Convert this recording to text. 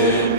Amen.